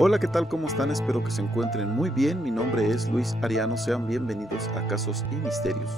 Hola, ¿qué tal? ¿Cómo están? Espero que se encuentren muy bien. Mi nombre es Luis Ariano. Sean bienvenidos a Casos y Misterios.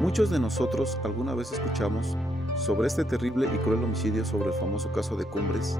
Muchos de nosotros alguna vez escuchamos sobre este terrible y cruel homicidio sobre el famoso caso de Cumbres,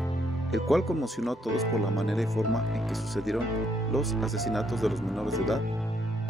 el cual conmocionó a todos por la manera y forma en que sucedieron los asesinatos de los menores de edad.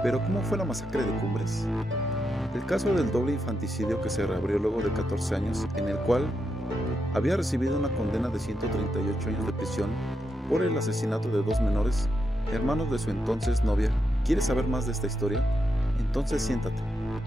Pero ¿cómo fue la masacre de Cumbres? El caso del doble infanticidio que se reabrió luego de 14 años, en el cual había recibido una condena de 138 años de prisión por el asesinato de dos menores, hermanos de su entonces novia. ¿Quieres saber más de esta historia? Entonces siéntate,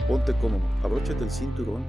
ponte cómodo, abróchate el cinturón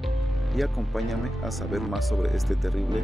y acompáñame a saber más sobre este terrible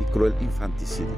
y cruel infanticidio.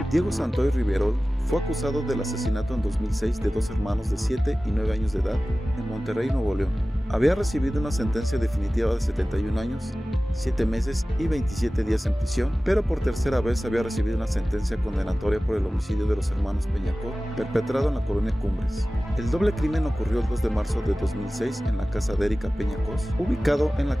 Diego Santoy Riverol fue acusado del asesinato en 2006 de dos hermanos de 7 y 9 años de edad en Monterrey, Nuevo León. Había recibido una sentencia definitiva de 71 años, 7 meses y 27 días en prisión, pero por tercera vez había recibido una sentencia condenatoria por el homicidio de los hermanos Peñacot, perpetrado en la colonia Cumbres. El doble crimen ocurrió el 2 de marzo de 2006 en la casa de Erika Peñacos, ubicado en la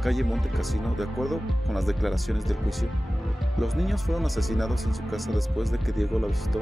calle Monte Casino, de acuerdo con las declaraciones del juicio. Los niños fueron asesinados en su casa después de que Diego la visitó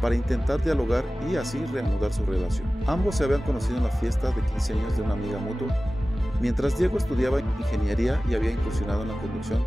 para intentar dialogar y así reanudar su relación. Ambos se habían conocido en la fiesta de 15 años de una amiga mutua, mientras Diego estudiaba ingeniería y había incursionado en la conducción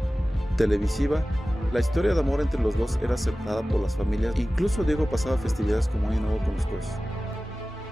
televisiva. La historia de amor entre los dos era aceptada por las familias, incluso Diego pasaba festividades como año nuevo con los esposos.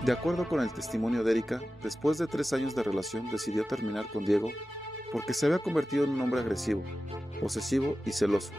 De acuerdo con el testimonio de Erika, después de tres años de relación decidió terminar con Diego porque se había convertido en un hombre agresivo, posesivo y celoso.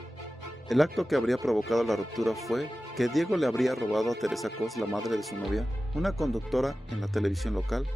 El acto que habría provocado la ruptura fue que Diego le habría robado a Teresa Cos, la madre de su novia, una conductora en la televisión local,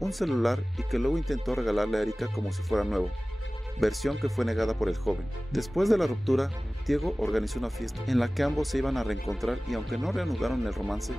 un celular y que luego intentó regalarle a Erika como si fuera nuevo, versión que fue negada por el joven. Después de la ruptura, Diego organizó una fiesta en la que ambos se iban a reencontrar y aunque no reanudaron el romance,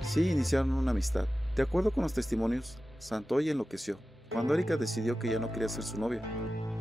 sí iniciaron una amistad. De acuerdo con los testimonios, Santoy enloqueció cuando Erika decidió que ya no quería ser su novia.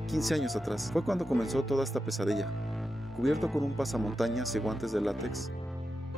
15 años atrás fue cuando comenzó toda esta pesadilla. Cubierto con un pasamontañas y guantes de látex,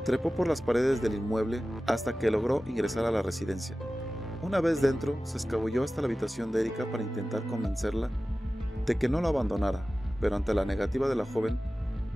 trepó por las paredes del inmueble hasta que logró ingresar a la residencia. Una vez dentro, se escabulló hasta la habitación de Erika para intentar convencerla de que no la abandonara, pero ante la negativa de la joven,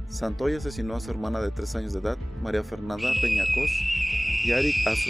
Santoy asesinó a su hermana de 3 años de edad, María Fernanda Peñacos, y a Eric Azu,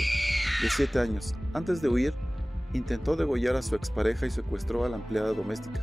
de 7 años. Antes de huir, intentó degollar a su expareja y secuestró a la empleada doméstica.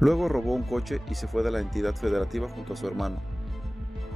Luego robó un coche y se fue de la entidad federativa junto a su hermano.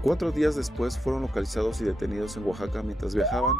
Cuatro días después fueron localizados y detenidos en Oaxaca mientras viajaban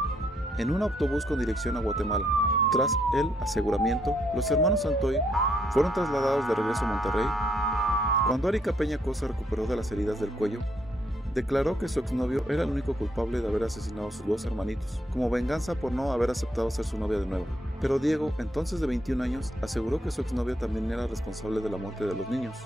en un autobús con dirección a Guatemala. Tras el aseguramiento, los hermanos Santoy fueron trasladados de regreso a Monterrey. Cuando Erika Peña Cosa recuperó de las heridas del cuello, declaró que su exnovio era el único culpable de haber asesinado a sus dos hermanitos, como venganza por no haber aceptado ser su novia de nuevo. Pero Diego, entonces de 21 años, aseguró que su exnovia también era responsable de la muerte de los niños.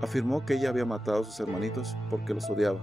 Afirmó que ella había matado a sus hermanitos porque los odiaba.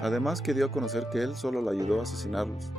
Además que dio a conocer que él solo la ayudó a asesinarlos,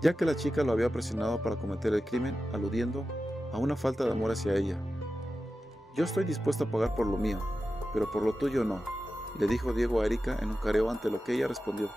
ya que la chica lo había presionado para cometer el crimen, aludiendo a una falta de amor hacia ella. Yo estoy dispuesto a pagar por lo mío, pero por lo tuyo no, le dijo Diego a Erika en un careo ante lo que ella respondió.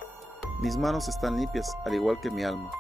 Mis manos están limpias, al igual que mi alma.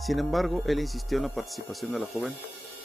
Sin embargo, él insistió en la participación de la joven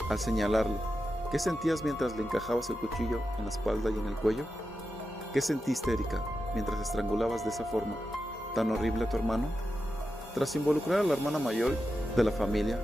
al señalarle, ¿qué sentías mientras le encajabas el cuchillo en la espalda y en el cuello? ¿Qué sentiste, Erika, mientras estrangulabas de esa forma tan horrible a tu hermano? Tras involucrar a la hermana mayor de la familia,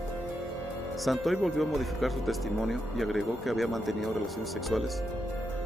Santoy volvió a modificar su testimonio y agregó que había mantenido relaciones sexuales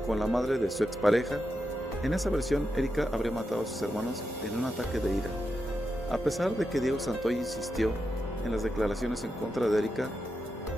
con la madre de su expareja. En esa versión, Erika habría matado a sus hermanos en un ataque de ira. A pesar de que Diego Santoy insistió en las declaraciones en contra de Erika,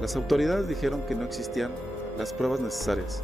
las autoridades dijeron que no existían las pruebas necesarias,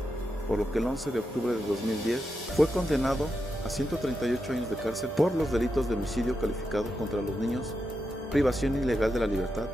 por lo que el 11 de octubre de 2010 fue condenado a 138 años de cárcel por los delitos de homicidio calificado contra los niños, privación ilegal de la libertad,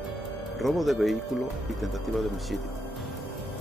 robo de vehículo y tentativa de homicidio.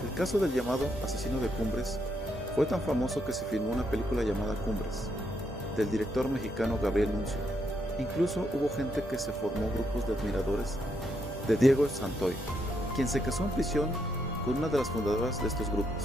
El caso del llamado asesino de Cumbres fue tan famoso que se filmó una película llamada Cumbres, del director mexicano Gabriel Nuncio. Incluso hubo gente que se formó grupos de admiradores de Diego Santoy, quien se casó en prisión con una de las fundadoras de estos grupos.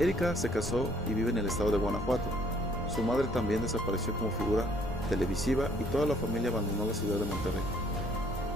Erika se casó y vive en el estado de Guanajuato. Su madre también desapareció como figura televisiva y toda la familia abandonó la ciudad de Monterrey.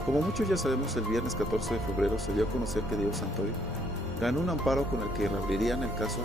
Como muchos ya sabemos, el viernes 14 de febrero se dio a conocer que Diego Santoy ganó un amparo con el que reabrirían el caso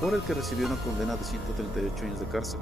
por el que recibió una condena de 138 años de cárcel,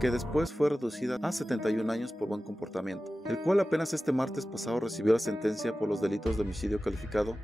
que después fue reducida a 71 años por buen comportamiento, el cual apenas este martes pasado recibió la sentencia por los delitos de homicidio calificado,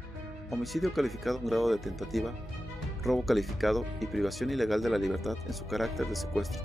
homicidio calificado en grado de tentativa, robo calificado y privación ilegal de la libertad en su carácter de secuestro.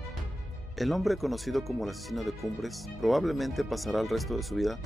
El hombre conocido como el asesino de Cumbres probablemente pasará el resto de su vida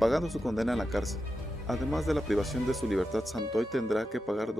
pagando su condena en la cárcel. Además de la privación de su libertad, Santoy tendrá que pagar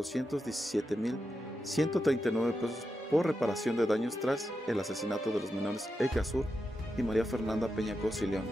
217.139 pesos por reparación de daños tras el asesinato de los menores Eke Azur y María Fernanda Peña Cos y León.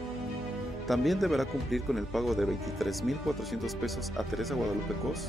También deberá cumplir con el pago de 23.400 pesos a Teresa Guadalupe Cos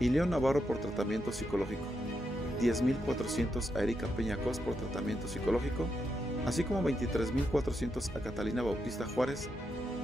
y León Navarro por tratamiento psicológico, 10.400 a Erika Peña Cos por tratamiento psicológico, así como 23.400 a Catalina Bautista Juárez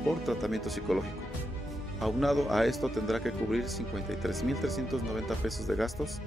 por tratamiento psicológico. Aunado a esto tendrá que cubrir 53.390 pesos de gastos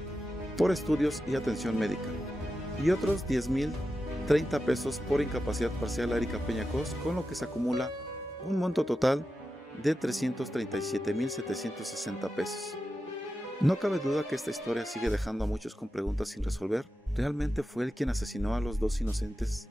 por estudios y atención médica y otros 10.030 pesos por incapacidad parcial a Erika Peñacos, con lo que se acumula un monto total de 337.760 pesos. No cabe duda que esta historia sigue dejando a muchos con preguntas sin resolver. ¿Realmente fue él quien asesinó a los dos inocentes?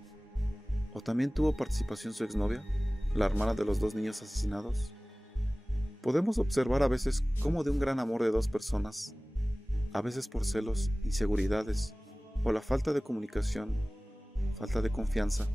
¿O también tuvo participación su exnovia? la hermana de los dos niños asesinados, podemos observar a veces cómo de un gran amor de dos personas, a veces por celos, inseguridades o la falta de comunicación, falta de confianza,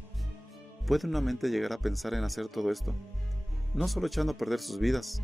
puede una mente llegar a pensar en hacer todo esto, no solo echando a perder sus vidas,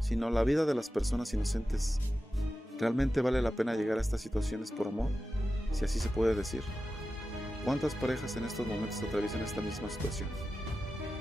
sino la vida de las personas inocentes. ¿Realmente vale la pena llegar a estas situaciones por amor? Si así se puede decir. ¿Cuántas parejas en estos momentos atraviesan esta misma situación?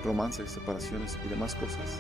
romances, separaciones y demás cosas.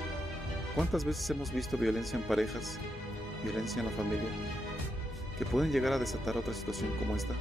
¿Cuántas veces hemos visto violencia en parejas, violencia en la familia, que pueden llegar a desatar otra situación como esta?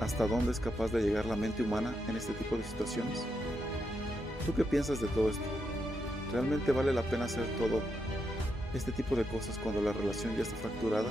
¿Hasta dónde es capaz de llegar la mente humana en este tipo de situaciones? ¿Tú qué piensas de todo esto? ¿Realmente vale la pena hacer todo este tipo de cosas cuando la relación ya está fracturada?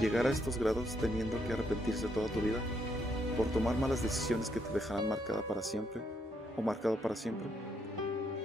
¿Llegar a estos grados teniendo que arrepentirse toda tu vida por tomar malas decisiones que te dejarán marcada para siempre? o marcado para siempre?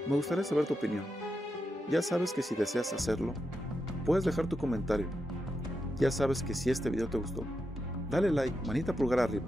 Me gustaría saber tu opinión. Ya sabes que si deseas hacerlo, puedes dejar tu comentario. Ya sabes que si este video te gustó, dale like, manita pulgar arriba.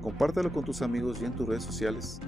Compártelo con tus amigos y en tus redes sociales.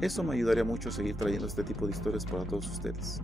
Eso me ayudaría mucho a seguir trayendo este tipo de historias para todos ustedes.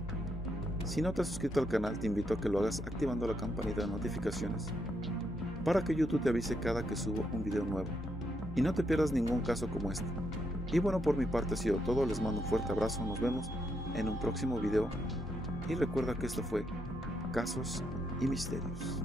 Si no te has suscrito al canal, te invito a que lo hagas activando la campanita de notificaciones para que YouTube te avise cada que subo un video nuevo y no te pierdas ningún caso como este. Y bueno, por mi parte ha sido todo, les mando un fuerte abrazo, nos vemos en un próximo video y recuerda que esto fue Casos y Misterios.